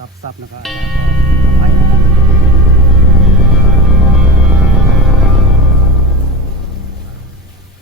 รับทรัพย์นะครับอาจารย์ก็ไป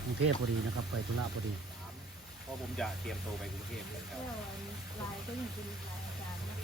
กรุงเทพพอดีนะครับ ไปธุระพอดีเพราะผมจะเตรียมตัวไปกรุงเทพเลยครับลายก็ยังเป็นลายอาจารย์นะ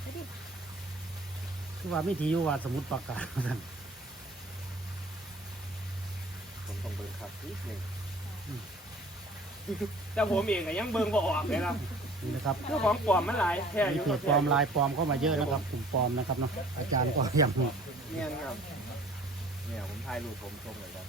ไปดิคือว่าไม่ทีอยู่ว่าสมุดปรากการท่านผมต้องเบิ่งครับนิดหนึง แต่ผมเองก็ยังเบิ่งบ่ออกเลยนะนี่นะครับเรื่องของปลอมมันหลายแค่อมียู่เพจปลอมลายปลอมเข้ามาเยอะนะครับกลุ่มปลอมนะครับเนาะอาจารย์ก็ยังเนี่ยนะครับเนี่ยผมถ่ายรูปผมชมเลยครับ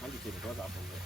มันจะเป็นโทรศัพท์ผมเลย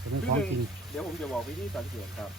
เป็นของจริงเดี๋ยวผมจะบอกวิธีสังเกตครับ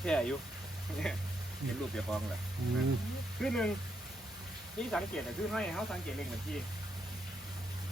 แค่อายุเนี่ยเห็นรูปเดียวฟ้องแหละ อืม คือหนึ่งนี่สังเกตแต่คือให้เขาสังเกตเลขบัญชี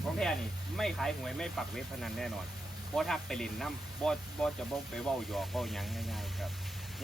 ของแท้นี่ไม่ขายหวยไม่ปักเว็บพนันแน่นอนบอทักไปเล่นน้ำบอบอจะบอไปเว้าหยอกเว้าหยังง่ายๆครับ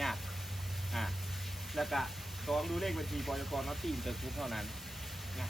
ยากอ่าแล้วก็ตองดูเลขบัญชีบอยกรนอตตีนเตอร์กรุ๊ปเท่านั้นนะ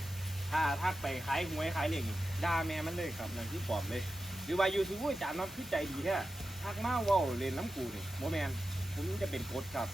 ถ้าทักไปขายหวยขายเลขนี่ด่าแม่มันเลยครับนั่นคือปลอมเลยหรือว่ายูทูบจานน็อตคือใจดีแท้ทักมาเว้าเล่นน้ำกูนี่โมแมนผมจะเป็นโค้ดครับ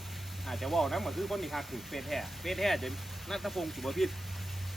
อาจจะว่านะมันคือคนที่ทักถือเฟซแท้เฟซแท้จะนัทพงศ์สุภพิษ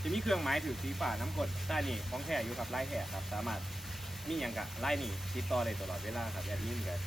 จะมีเครื่องหมายถือสีฝ่าน้ำกรดใต้นี่ของแท้อยู่กับไล่แท้ครับ สามารถมีอย่างกับไล่นี่ติดต่อได้ตลอดเวลาครับแอดมินกับ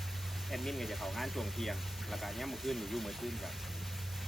แอดมินก็จะเข้างานช่วงเที่ยงแล้วก็ย่ำมือขึ้นอยู่มือขึ้นครับ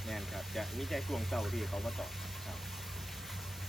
แน่นครับ จะมีใจช่วงเช้าที่เขามาตอบ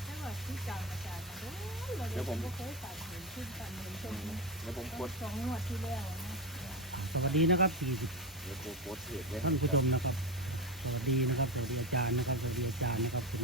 ถ้าว่าที่จำอาจารย์มาด้วยเราไม่เคยฝันเห็นขึ้นฝันเห็นชมแล้วผมกดสองงวดที่แล้วนะสวัสดีนะครับสี่สิบเดี๋ยวผมกดเพจเลยท่านผู้ชมนะครับ สวัสดีนะครับสวัสดีอาจารย์นะครับสวัสดีอาจารย์นะครับคุณ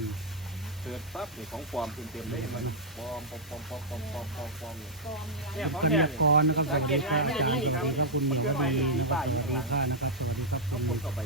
เกิดปั๊บนี่ของปลอมเต็มๆเลยมันปลอมปลอมปลอมปลอมปลอมปลอมปลอมปลอมเนี่ยกองมีเนี่ยของปัญแท้ญากรนะครับสวัสดีครับอาจารย์สวัสดีครับคุณหมียวดีนะครับสวัสดีค่ะนะครับสวัสดีครับก็คุณกดเข้าไป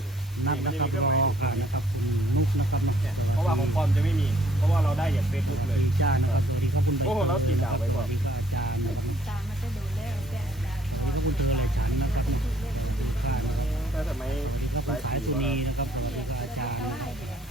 นัทนะครับรองค่ะนะครับคุณนุกนะครับเนาะเนี่ยสวัสดีเพราะว่าของปลอมจะไม่มี เพราะว่าเราได้อย่างเฟซบุ๊กเลย จ้านะครับสวัสดีครับคุณโอ้โหเราติดดาวไว้ก่อนวัสดีครับอาจารย์นะครับตามมาจะดนแล้วแต่อาจารย์สวัสดีครับคุณเธออะไรฉันนะครับเนาะสวัสดีค่ะนะครับถ้าทำไมสวัสดีครับคุณสายสุนีนะครับสวัสดีครับอาจารย์นะครับ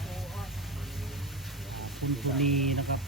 คุณสุนีนะครับ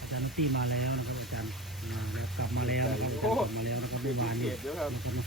อาจารย์นัตตี้มาแล้วนะครับ อาจารย์มาแล้วกลับมาแล้วนะครับอาจารย์กลับมาแล้วนะครับเมื่อวานนี้เดี๋ยวครับนะครับ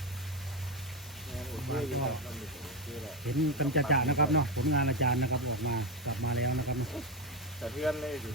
โอเคอยู่ครับโอเคแล้วเห็นกันจะๆนะครับเนาะผลงานอาจารย์นะครับออกมากลับมาแล้วนะครับแต่เพื่อนเลยดิ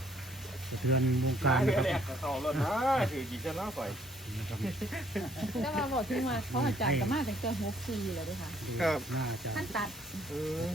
สะเทือนวงกาการรนะครับแรกเขาแล้วนะคือกี่ชนะฝ่าย นะครับแต่ว่าบอกที่ว่าเขาอาจารย์ก็มาตั้งแต่หกปีเลยด้วยค่ะหน้าอาจารท่านย์ตัด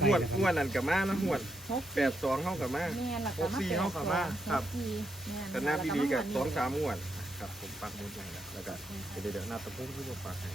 หวดหวดนั่นกับมานะหวดหกแปดสองเข้ากับมา แม่หลักก็มาหกสี่เข้ากับมาครับปีแม่แต่หน้าพี่ดีกับสองสามหวดครับผมปักหมุดให้แล้วแล้วก็เดี๋ยวเดี๋ยวหน้าตะพุ่งที่ผมปักให้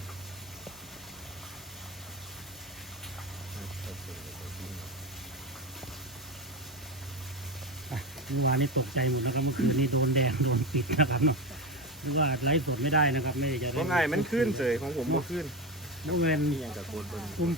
เมื่อวานนี้ตกใจหมดนะครับเมื่อคืนนี้โดนแดงโดนปิดนะครับเนาะ หรือว่าไลฟ์สดไม่ได้นะครับ ไม่ได้จะเพราะไงมันขึ้นเสยของผมมันขึ้นเมื่อวันนี่ยังกับโคตรเบิ้งคุม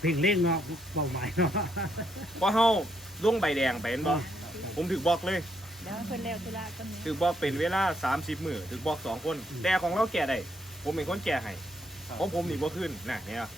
เพลงเล่งเนาะเป้าหมายเนาะเพราะเฮาลงใบแดงไปเห็นบ่ผมถือบอกเลยเดี๋ยวเพิ่นแล้วตุลาก็มีถือบอกเป็นเวลา 30มื้อถือบอกสองคน แต่ของเราแก่ได้ผมเป็นคนแก่ให้ของผมนี่บ่ขึ้นนะเนี่ย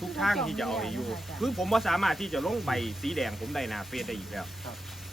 ทุกทางที่จะเอาให้อยู่ คือผมว่าสามารถที่จะลงใบสีแดงผมได้หนาเฟซได้อีกแล้ว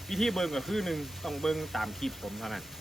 วิธีเบิ่งก็คือหนึ่งต้องเบิ่งตามคลิปผมเท่านั้นเพ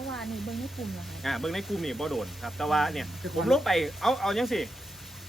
ราะว่านี่เบิ่งในกลุ่มเหรอคะอ่าเบิ่งในกลุ่มนี่บ่โดนครับ แต่ว่าเนี่ยผมลงไปเอาเอาจังสิ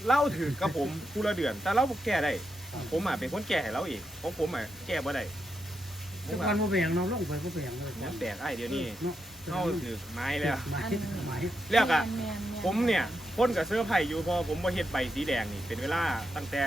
เล่าถือกับผมผู้ละเดือน แต่เราบ่แก้ได้ ผมอะเป็นคนแก้ให้เราเองของผมอะแก้บ่ได้ผแต่มก่ออะนบ่เป็นอย่างเนาะลงไปบ่เป็นอย่างเลยน้ำแตกไอ้เดี๋ยวนี้เนาะเฮาถือไม้แล้ว หมายหมายเรียกอะแม่นๆๆผมเนี่ยพ่นกับเสื้อร์ไผ่อยู่เพอผมมาเฮ็ดใบสีแดงนี่เป็นเวลาตั้งแต่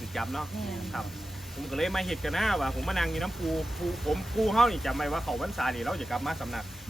ถึงจับเนาะแม่นครับ ผมก็เลยมาเฮ็ดกันหน้าว่าผมมานั่งอยู่น้ำปูปูผมปูเฮานี่จำไว้ว่าเขาพรรษานี่เราจะกลับมาสำนักอืม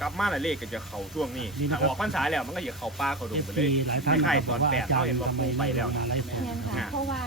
กลับมาแล้วเลขก็จะเข้าช่วงนี้ถ้าออกพรรษาแล้วมันก็จะเข้าป่าเข้าดเองไปฟเลซียหลายท่านไม่นะใช่ครับตบออนกว่าแปดอาจารย์เขาเห็นว่าทำไมปูไปไม่แล้วมาไลฟ์สดแม่นค่ะ เพราะว่า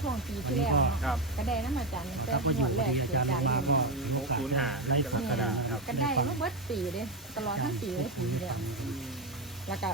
ช่วงปีที่แล้วเนาะครับ ก็ได้น้ำอาจารย์คแต่รับก็หอมยู่ดพแรอกดีอาจารย์ลงมาก็มีโอกาสได้ฟังกระดาษนะครับก็ได้มาเบิดปีเด้ตลอดทั้งปีเลยปีเดียวแล้วก็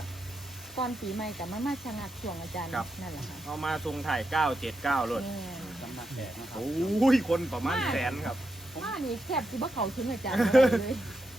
ก่อนปีใหม่กับมามาชะงักช่วงอาจารย์ครับ นั่นแหละค่ะเอามาทรงถ่าย979รถแม่สำนักแตกนะครับโอ้ยคนประมาณแสนครับว่านี่แคบสิบ่เขาถึงอาจารย์เลย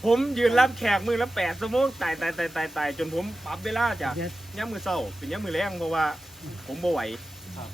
ผมยืนรับแขกมือละ8ชั่วโมงตายตายตายตายตายจนผมปรับเวลาจากย่ำมือเศร้าเป็นย่ำมือแรงเพราะว่า ผมบ่ไหวครับ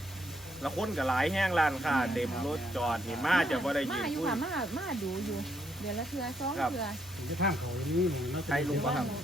แล้วคนก็หลายแห้งร้านค้าเต็มรถจอดนี่มาจะบ่ได้ยืมานอยู่คุย ค่ะมามาดูอยู่ดือนละเทื่อสองครับ เทื่อผมจะข้างเขาอย่างนี้ผมแล้วใช่ลุงว่าครับหนู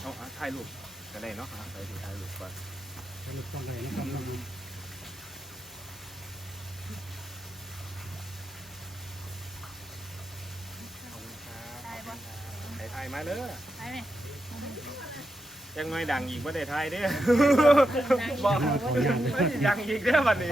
เอาเอาถ่ายรูปก็ได้เนาะอะถ่ายรูปถ่ายรูปก่อนสรุปต้องไปนะครับน้อง ขอบคุณครับ ถ่ายถ่ายมาเด้อไปไหมยังไงดังอีกว่าได้ถ่ายเด้อนั่งบอกเอาไว้ดังเฮ้ยยังอีกเด้อวันนี้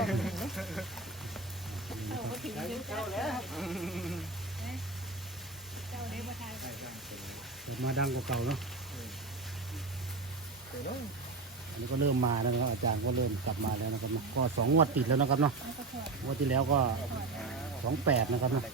เอาไว้ถึงเดือนเจ้าแล้วเจ้าได้มาทายเกิดมาดังกว่าเก่าเนาะอันนี้ก็เริ่มมาแล้วนะครับอาจารย์ก็เริ่มกลับมาแล้วนะครับเนาะก็สองงวดติดแล้วนะครับเนาะงวดที่แล้วก็สองแปดนะครับเนาะ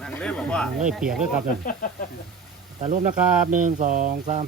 นั่งเล่บอกว่าเฮ้ยเปียกด้วยครับเนี่ยแต่รูปนะครับหนึ่งสองสาม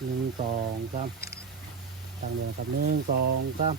หนึ่งสองสามตั้งเดียวครับหนึ่งสองสาม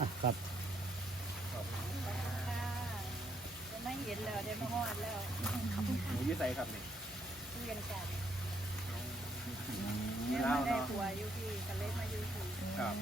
อะครับจะไม่เห็นแล้วได้มาฮอดแล้วหนูอยี่ใส่ครับนี่คุยกันกันมีเนี่ยเล่ามาได้เนาะผัวอยู่พี่ก็เลยมาอยู่พี่ครับ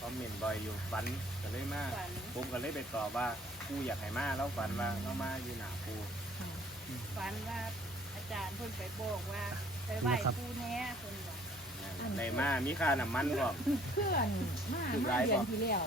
คอมเมนต์บ่อยอยู่ฝันก็เลยมาฝัน ผมก็เลยไปตอบว่า กูอยากให้มาแล้วฝันว่าเรามาอยู่หนากูฝันว่าอาจารย์เพิ่นไปบอกว่าไปไหว้ผู้แน่เพิ่นว่าได้มามีค่าน้ำมันก็เพื่อนมามาเดือนที่แล้ว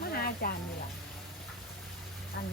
มาหาอาจารย์นี่ล่ะอัน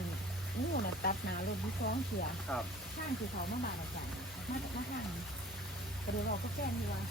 นู่นตัดหนารถที่ท้องเสียครับข้างคือเขามาบานอาจารย์มามาข้างก็เลยบอกก็แก้นี่ว่า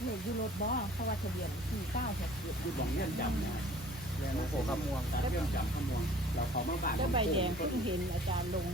เหลืออยู่รถบ่เพราะว่าทะเบียนสี่เก้าหกเจ็ดคือบอกเรื่องจำนะ เรื่องโผล่ขมวงการเรื่องจำขมวงเราขอมาบ้านแล้วใบแดงเพิ่งเห็นอาจารย์ลง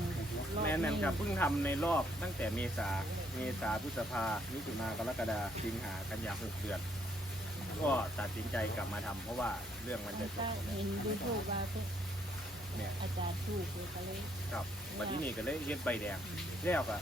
รอบแม่นั่นครับเพิ่งทำในรอบตั้งแต่เมษาเมษาพฤษภามิถุนากรกฎาสิงหากันยาหกเดือน ก็ตัดสินใจกลับมาทำเพราะว่าเรื่องมันจะจก็บเห็นดูถูกว่าเนี่ยอาจารย์ถูกเลยก็เลยครับวันที่นี่ก็เลยเฮ็ดใบแดงแล้วก็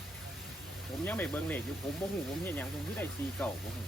ผมยังไม่เบิ่งเลขอยู่ผมบ่ฮู้ผมเฮ็ดหยังผมคือได้ซีเก่าบ่ฮู้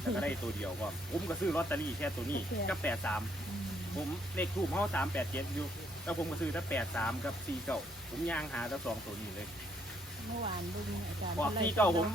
แต่ก็ได้ตัวเดียวก็ผมก็ซื้อลอตเตอรี่แค่ตัวนี้กับ83 ผมเลขทูบเฮา387อยู่ แล้วผมก็ซื้อแต่83กับ49ผมย่างหาแต่สองตัวนี้เลย เมื่อวานดูอาจารย์บอกที่เก่าผม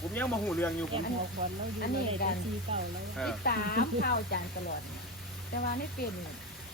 ผมยังบ่ฮู้เรื่องอยู่ผแกมนหัวคนแล้วอยู่ในการทีเก่าแล้วเอติอดตามข่าวอาจารย์ตลอดเนี่ยแต่ว่าในเป็น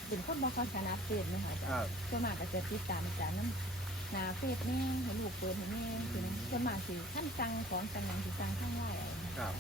เป็นคนบ่ค่อยถนัดเป็นนะคะอาจารย์ อ่า ส่วนมากก็จะติดตามอาจารย์น้ำหนาเฟซแน่ให้ลูกเปิดให้แน่คือส่วนมากสิท่านสั่งของสั่งหยังสิสั่งข้างไล่เอานะครับ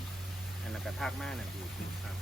อันนั้นก็ทักมานั่นคือครับ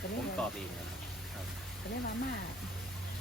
ก็เลผยมตอว่าบเองนะครับ ก็เลยว่ามา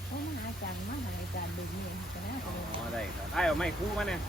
เพราะมาหาอาจารย์มาหาอาจารย์เด็กเนี่ยก็นะอ๋อได้ครับไอ้เอาไม้คู่มาเนี่ย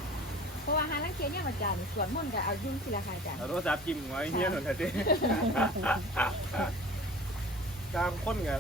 เพราะว่าหาลังเกียจเนี่ยอาจารย์สวดมนต์กับเอายุ่งสิละค่ะอาจารย์เอาโทรศัพท์จิ้มไว้เฮียหน่อยเถอะดิกลางคนก็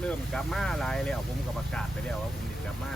เริ่มกลับมาหลายแล้วผมก็ประกาศไปแล้วว่าผมติดกลับมา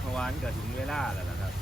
เมื่อวานก็ถึงเวลาแล้วล่ะครับ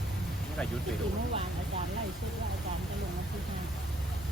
มันก็หยุดไปจดูริงเมื่อวานอาจารย์ไล่ชื่อว่าอาจารย์จะลงมาพูดให้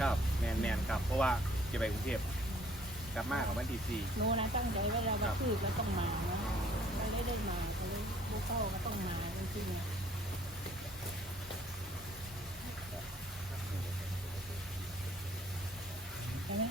ครับ แมนแมนครับเพราะว่าจะไปกรุงเทพ กลับมาของวันที่สี่โน้นะตั้งใจว่าเรามาคืบแล้วต้องมานะไม่ได้ได้มาก็เลยผู้เข้าก็ต้องมาจริงๆใช่ไหม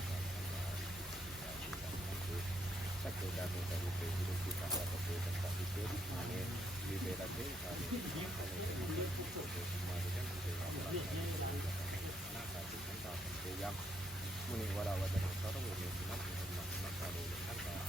มุนีวราวัจนะเขาต้องเรีนที่นั่นเป็นธรรมะนักการเรียนขั้นตอน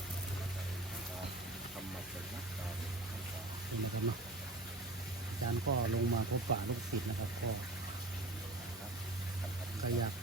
ขั้นตอนธรรมะเป็นนักการเรียนขั้นตอนนี่นะครับเนาะอาจารย์ก็ลงมาพบปะลูกศิษย์นะครับก็ขยับ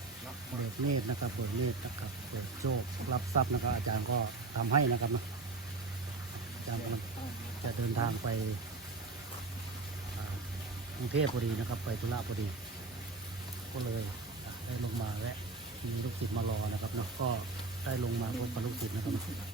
เบิกเนตรนะครับเบิกเนตรนะครับเบิกโชครับทรัพย์นะครับอาจารย์ก็ทำให้นะครับเนาะอาจารย์จะเดินทางไปกรุงเทพพอดีนะครับ ไปธุระพอดี ก็เลยได้ลงมาแวะ มีลูกศิษย์มารอนะครับเนาะก็ได้ลงมาพบกับลูกศิษย์นะครับ